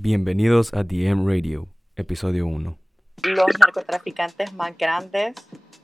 Bienvenidos a DM Radio, episodio 1. Los narcotraficantes más grandes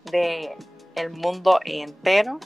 del el mundo entero.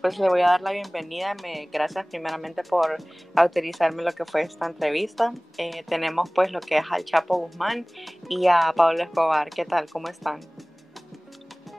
Pues le voy a dar la bienvenida. Me, gracias primeramente por autorizarme lo que fue esta entrevista. Eh, tenemos pues lo que es al Chapo Guzmán y a Pablo Escobar. ¿Qué tal? ¿Cómo están?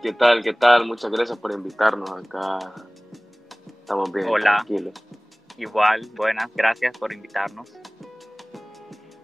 ¿Qué tal? ¿Qué tal? Muchas gracias por invitarnos acá. Estamos bien. Hola. Tranquilos. Igual, buenas, gracias por invitarnos.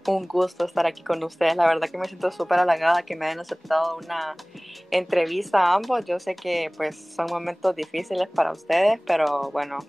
Un gusto estar aquí con ustedes. La verdad que me siento súper halagada que me hayan aceptado una entrevista a ambos. Yo sé que pues son momentos difíciles para ustedes, pero bueno,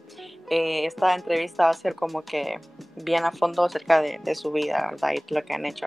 eh, esta entrevista va a ser como que bien a fondo acerca de, su vida, ¿verdad? Y lo que han hecho.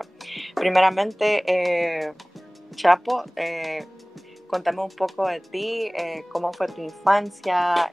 Primeramente, eh, Chapo, eh, contame un poco de ti, eh, cómo fue tu infancia,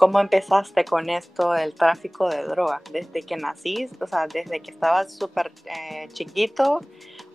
cómo empezaste con esto del tráfico de drogas, desde que naciste, o sea, desde que estabas súper eh, chiquito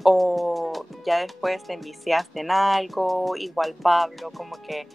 o ya después te enviciaste en algo, igual Pablo, como que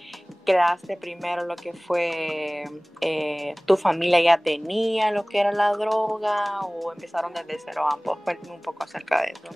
creaste primero lo que fue, eh, tu familia ya tenía lo que era la droga o empezaron desde cero ambos, cuéntame un poco acerca de eso.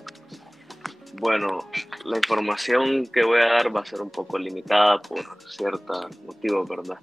Bueno, la información que voy a dar va a ser un poco limitada por ciertos motivos, ¿verdad?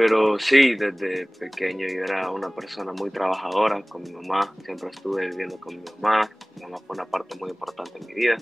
Pero sí, desde pequeño yo era una persona muy trabajadora con mi mamá, siempre estuve viviendo con mi mamá, mi mamá fue una parte muy importante en mi vida.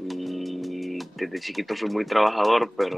Y desde chiquito fui muy trabajador, pero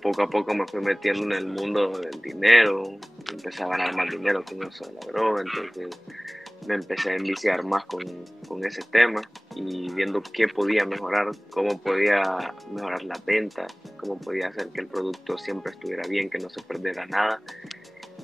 poco a poco me fui metiendo en el mundo del dinero, empecé a ganar más dinero con eso de la droga, entonces me empecé a enviciar más con, con, ese tema y viendo qué podía mejorar, cómo podía mejorar la venta, cómo podía hacer que el producto siempre estuviera bien, que no se perdiera nada.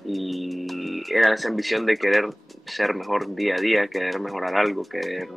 Y era esa ambición de querer ser mejor día a día, querer mejorar algo, querer,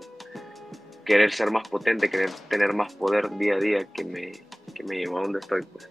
querer ser más potente, querer tener más poder día a día que me, que me llevó a donde estoy. Pues.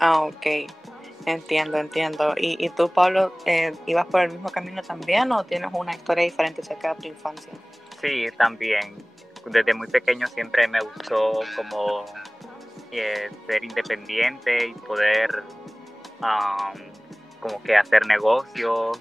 Ah, ok. Entiendo, entiendo. ¿Y, y tú, Pablo, eh, ibas por el mismo camino también o tienes una historia diferente acerca de tu infancia? Sí, también. Desde muy pequeño siempre me gustó como eh, ser independiente y poder como que hacer negocios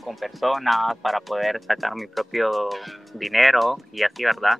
con personas para poder sacar mi propio dinero y así, ¿verdad?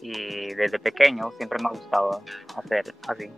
Y desde pequeño siempre me ha gustado hacer así.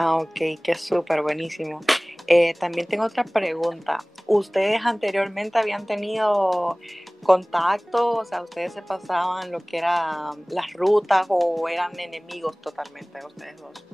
Ah, ok, que súper buenísimo. Eh, también tengo otra pregunta. ¿Ustedes anteriormente habían tenido contacto? O sea, ¿ustedes se pasaban lo que eran las rutas o eran enemigos totalmente ustedes dos?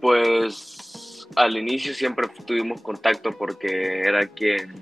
Pues al inicio siempre tuvimos contacto porque era quien,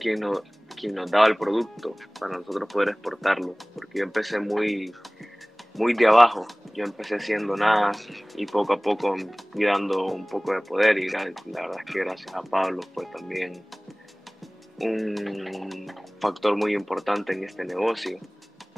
quien, nos, quien nos daba el producto para nosotros poder exportarlo. Porque yo empecé muy, muy de abajo. Yo empecé siendo nada y poco a poco y dando un poco de poder y la, la verdad es que gracias a Pablo fue también un factor muy importante en este negocio,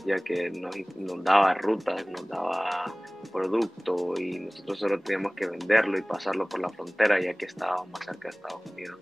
ya que nos, nos daba rutas, nos daba producto y nosotros solo teníamos que venderlo y pasarlo por la frontera ya que estábamos más cerca de Estados Unidos.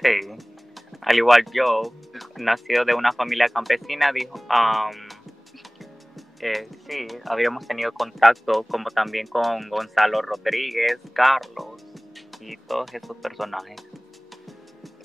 Sí, al igual yo, nacido de una familia campesina, dijo, um, eh, sí, habíamos tenido contacto como también con Gonzalo Rodríguez, Carlos y todos esos personajes.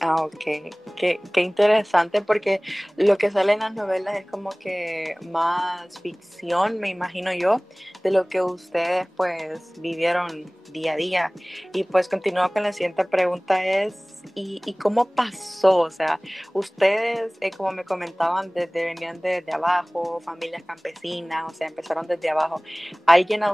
Ah, ok. Qué, qué, interesante porque lo que sale en las novelas es como que más ficción, me imagino yo, de lo que ustedes pues vivieron día a día. Y pues continúo con la siguiente pregunta es, ¿y, y cómo pasó? O sea, ustedes, eh, como me comentaban, desde venían desde abajo, familias campesinas, o sea, empezaron desde abajo. ¿Alguien a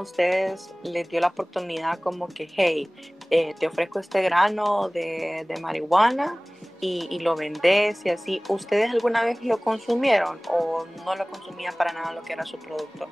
ustedes les dio la oportunidad como que, hey, eh, te ofrezco este grano de, de marihuana y, y, lo vendes y así. ¿Ustedes alguna vez lo consumieron o no lo consumían para nada lo que era su producto?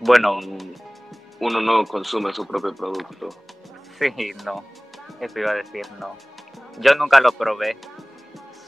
Bueno, uno no consume su propio producto. Sí, no. Eso iba a decir, no. Yo nunca lo probé.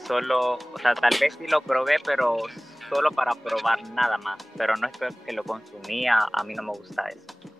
Solo, o sea, tal vez sí lo probé, pero solo para probar nada más. Pero no es que lo consumía, a mí no me gusta eso.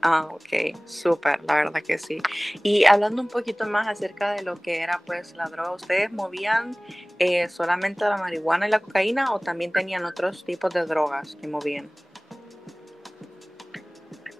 Ah, ok, súper, la verdad que sí. Y hablando un poquito más acerca de lo que era pues la droga, ¿ustedes movían eh, solamente la marihuana y la cocaína o también tenían otros tipos de drogas que movían?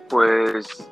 Pues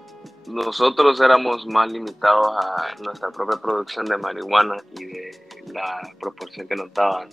nosotros éramos más limitados a nuestra propia producción de marihuana y de la proporción que nos daban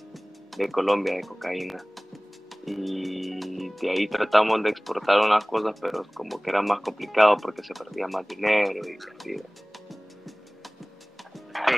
de Colombia de cocaína. Y de ahí tratamos de exportar unas cosas, pero como que era más complicado porque se perdía más dinero y así. Sí,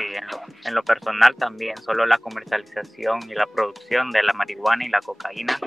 en lo, personal también, solo la comercialización y la producción de la marihuana y la cocaína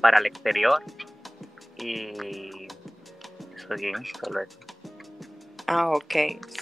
para el exterior. Y eso sí, solo eso. Ah, ok,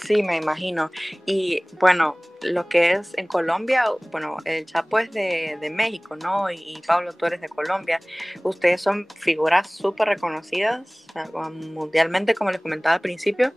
sí, me imagino. Y bueno, lo que es en Colombia, bueno, el Chapo es de, de México, ¿no? Y, Pablo, tú eres de Colombia. Ustedes son figuras súper reconocidas mundialmente, como les comentaba al principio.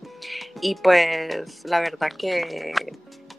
Y pues la verdad que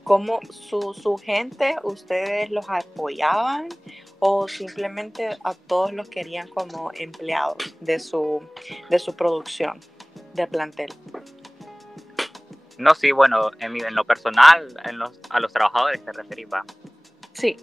como su, su gente, ustedes los apoyaban o simplemente a todos los querían como empleados de su, de su producción, de plantel. No, sí, bueno, en, en lo personal, en los, a los trabajadores te referís, Sí.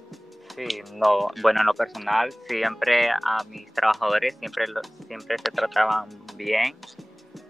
Sí, no, bueno, en lo personal, siempre a mis trabajadores siempre, siempre se trataban bien.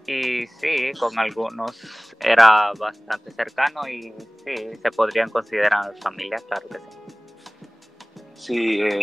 Y sí, con algunos era bastante cercano y sí, se podrían considerar familias, claro que sí. Sí, eh,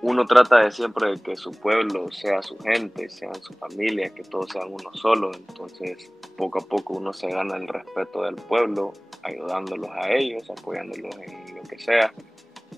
uno trata de siempre que su pueblo sea su gente, sean su familia, que todos sean uno solo. Entonces, poco a poco uno se gana el respeto del pueblo, ayudándolos a ellos, apoyándolos en lo que sea,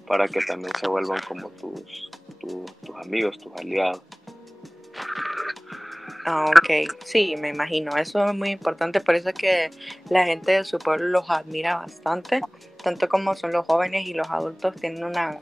para que también se vuelvan como tus, tus, tus amigos, tus aliados. Ah, ok, sí, me imagino. Eso es muy importante, por eso es que la gente de su pueblo los admira bastante, tanto como son los jóvenes y los adultos tienen una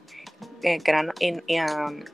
gran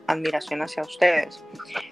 admiración hacia ustedes.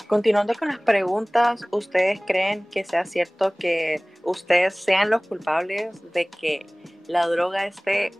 Continuando con las preguntas, ¿ustedes creen que sea cierto que ustedes sean los culpables de que la droga esté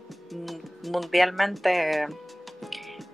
mundialmente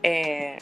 eh,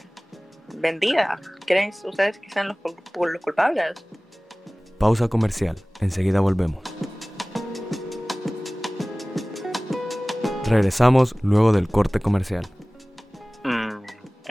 vendida? ¿Creen ustedes que sean los culpables? Pausa comercial, enseguida volvemos. Regresamos luego del corte comercial.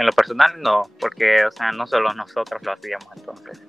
En lo personal no, porque, o sea, no solo nosotros lo hacíamos entonces.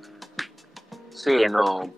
Sí, no.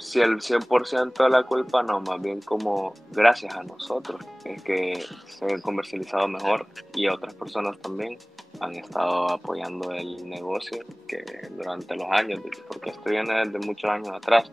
Si el 100% de la culpa no, más bien como gracias a nosotros es que se ha comercializado mejor y otras personas también han estado apoyando el negocio que durante los años, porque esto viene desde muchos años atrás,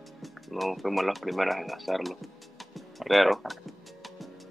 no fuimos los primeros en hacerlo, pero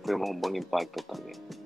tuvimos un buen impacto también.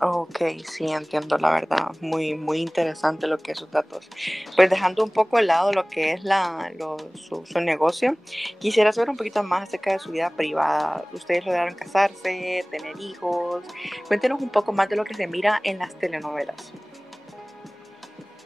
Ok, sí, entiendo la verdad. Muy, muy interesante lo que es sus datos. Pues dejando un poco de lado lo que es la, su, negocio, quisiera saber un poquito más acerca de su vida privada. Ustedes lograron casarse, tener hijos. Cuéntenos un poco más de lo que se mira en las telenovelas.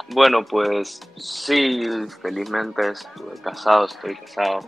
Bueno, pues sí, felizmente estuve casado, estoy casado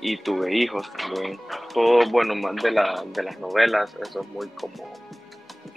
y tuve hijos también. Todo, bueno, más de, la, de las novelas, eso es muy como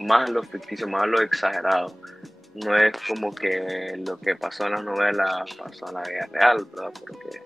más lo ficticio, más lo exagerado. No es como que lo que pasó en las novelas pasó en la vida real, ¿verdad? Porque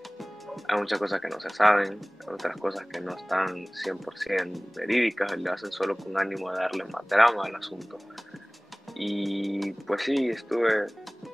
hay muchas cosas que no se saben, otras cosas que no están 100% verídicas, le hacen solo con ánimo de darle más drama al asunto. Y pues sí, estuve,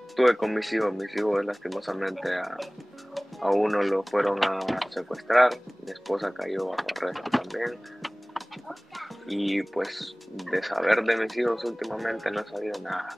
estuve con mis hijos, mis hijos lastimosamente a, a uno lo fueron a secuestrar, mi esposa cayó bajo arresto también y pues de saber de mis hijos últimamente no he sabido nada.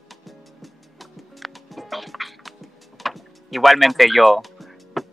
Igualmente yo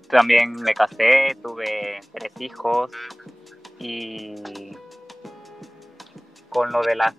también me casé, tuve tres hijos y con lo de las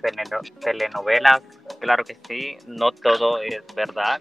telenovelas, claro que sí, no todo es verdad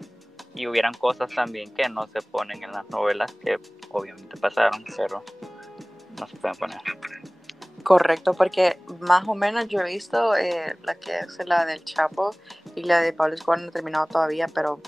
y hubieran cosas también que no se ponen en las novelas que obviamente pasaron, pero no se pueden poner. Correcto, porque más o menos yo he visto eh, la que es la del Chapo y la de Pablo Escobar no he terminado todavía, pero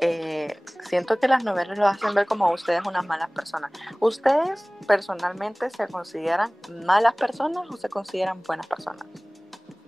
eh, siento que las novelas lo hacen ver como ustedes unas malas personas. ¿Ustedes personalmente se consideran malas personas o se consideran buenas personas?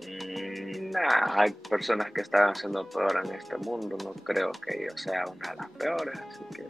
Mm, hay personas que están haciendo peor en este mundo, no creo que yo sea una de las peores, así que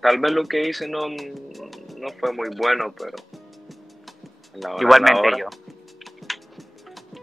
tal vez lo que hice no, no fue muy bueno, pero Igualmente yo.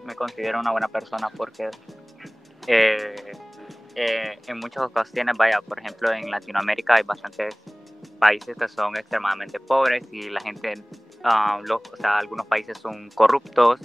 Me considero una buena persona porque eh, eh, en muchas ocasiones, vaya, por ejemplo, en Latinoamérica hay bastantes países que son extremadamente pobres y la gente ah, los, o sea, algunos países son corruptos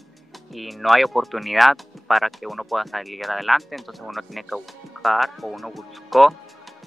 y no hay oportunidad para que uno pueda salir adelante, entonces uno tiene que buscar o uno buscó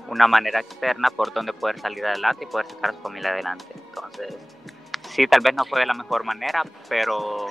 una manera externa por donde poder salir adelante y poder sacar a su familia adelante. Entonces, sí, tal vez no fue de la mejor manera, pero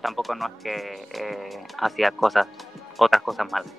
tampoco no es que eh, hacía cosas, otras cosas malas.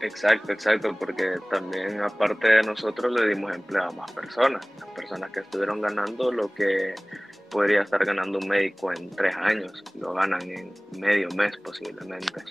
Exacto, exacto, porque también aparte de nosotros le dimos empleo a más personas, las personas que estuvieron ganando lo que podría estar ganando un médico en tres años, lo ganan en medio mes posiblemente.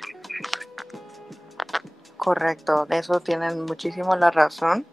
Correcto, de eso tienen muchísimo la razón.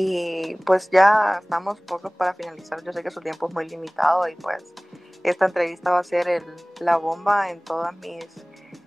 Y pues ya estamos pocos para finalizar. Yo sé que su tiempo es muy limitado y pues esta entrevista va a ser el, la bomba en todas mis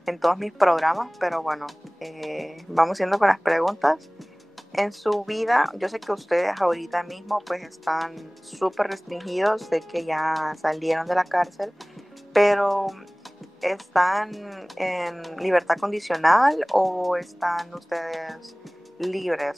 en todos mis programas, pero bueno, eh, vamos yendo con las preguntas. En su vida, yo sé que ustedes ahorita mismo pues están súper restringidos de que ya salieron de la cárcel, pero ¿están en libertad condicional o están ustedes libres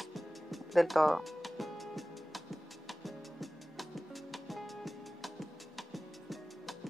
del todo?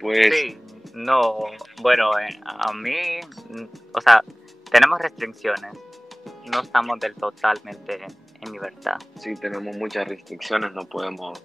Pues Sí, no, bueno, eh, a mí, o sea, tenemos restricciones, no estamos del totalmente en libertad. sí tenemos muchas restricciones, no podemos,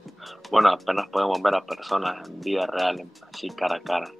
bueno, apenas podemos ver a personas en vida real, así cara a cara.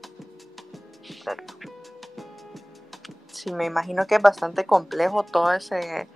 Exacto. Sí, me imagino que es bastante complejo todo ese,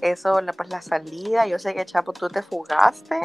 eso, la, pues la salida. Yo sé que Chapo, tú te fugaste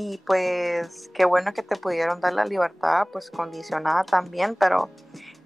y pues qué bueno que te pudieron dar la libertad, pues condicionada también, pero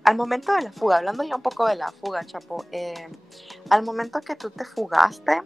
al momento de la fuga, hablando ya un poco de la fuga, Chapo, eh, al momento que tú te fugaste,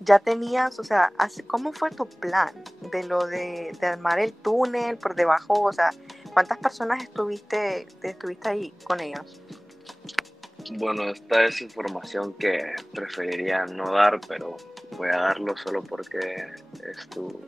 ya tenías, o sea, ¿cómo fue tu plan de lo de, de armar el túnel por debajo? O sea, ¿cuántas personas estuviste, te estuviste ahí con ellos? Bueno, esta es información que preferiría no dar, pero voy a darlo solo porque es tu,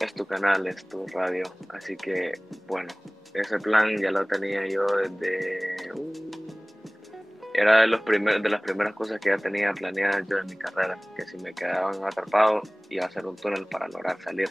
es tu canal, es tu radio. Así que, bueno, ese plan ya lo tenía yo desde... uh, era de, los primer, de las primeras cosas que ya tenía planeadas yo en mi carrera, que si me quedaban atrapados iba a hacer un túnel para lograr salir.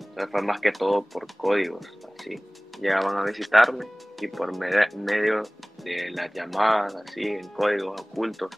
Entonces fue más que todo por códigos, así. Llegaban a visitarme y por me- medio de las llamadas, así, en códigos ocultos,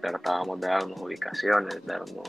tratábamos de darnos ubicaciones, darnos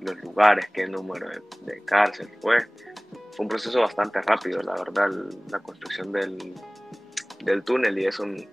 los lugares, qué número de, de cárcel fue. Fue un proceso bastante rápido, la verdad, la construcción del, del túnel y eso me,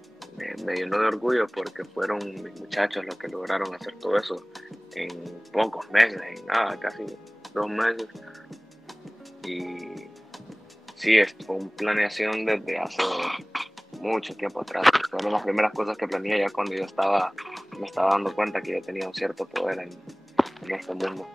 me llenó de orgullo porque fueron mis muchachos los que lograron hacer todo eso en pocos meses, en nada, casi dos meses. Y sí, fue una planeación desde hace mucho tiempo atrás. Fueron las primeras cosas que planeé ya cuando yo estaba, me estaba dando cuenta que yo tenía un cierto poder en, en este mundo.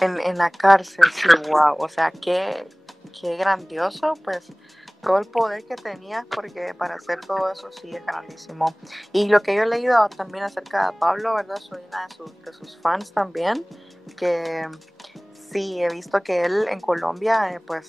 En, en la cárcel, sí, wow. O sea, qué, qué grandioso, pues, todo el poder que tenías, porque para hacer todo eso sí es grandísimo. Y lo que yo he leído también acerca de Pablo, ¿verdad? Soy una de sus, de sus fans también, que sí, he visto que él en Colombia, eh, pues,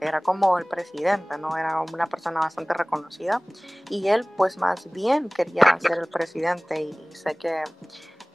era como el presidente, ¿no? Era una persona bastante reconocida. Y él, pues, más bien quería ser el presidente. Y sé que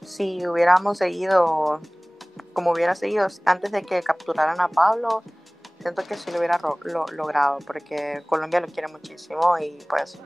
si hubiéramos seguido como hubiera seguido antes de que capturaran a Pablo, siento que sí lo hubiera lo- logrado, porque Colombia lo quiere muchísimo y pues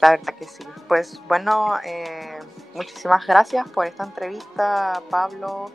la verdad que sí. Pues bueno, eh, muchísimas gracias por esta entrevista, Pablo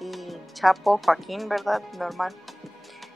y Chapo, Joaquín, ¿verdad? Normal.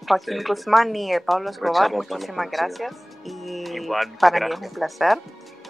Joaquín Sí. Guzmán y Pablo Escobar, muchísimas gracias. Y Igual, para mí es un placer.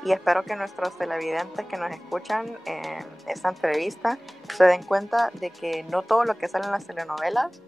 Y espero que nuestros televidentes que nos escuchan en esta entrevista se den cuenta de que no todo lo que sale en las telenovelas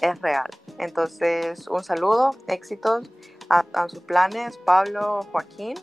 es real. Entonces, un saludo, éxitos a, sus planes, Pablo, Joaquín.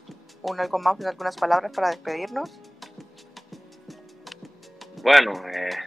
Un, algo más, algunas palabras para despedirnos. Bueno, eh,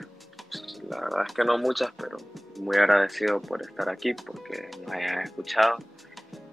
la verdad es que no muchas, pero muy agradecido por estar aquí, porque nos hayan escuchado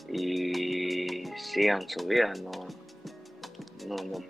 y sigan su vida, no, no, no,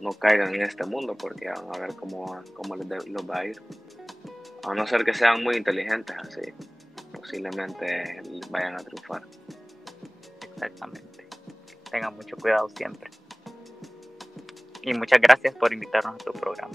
no, caigan en este mundo porque van a ver cómo, cómo les, los va a ir. A no ser que sean muy inteligentes así, posiblemente vayan a triunfar. Exactamente. Tengan mucho cuidado siempre. Y muchas gracias por invitarnos a tu programa.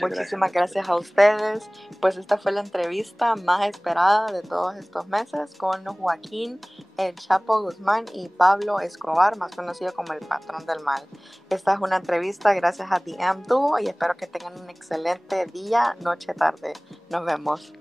Muchísimas gracias. a ustedes. Pues esta fue la entrevista más esperada de todos estos meses con Joaquín El Chapo Guzmán y Pablo Escobar, más conocido como el patrón del mal. Esta es una entrevista gracias a DM Duo y espero que tengan un excelente día, noche, tarde. Nos vemos.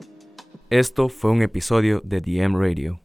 Esto fue un episodio de DM Radio.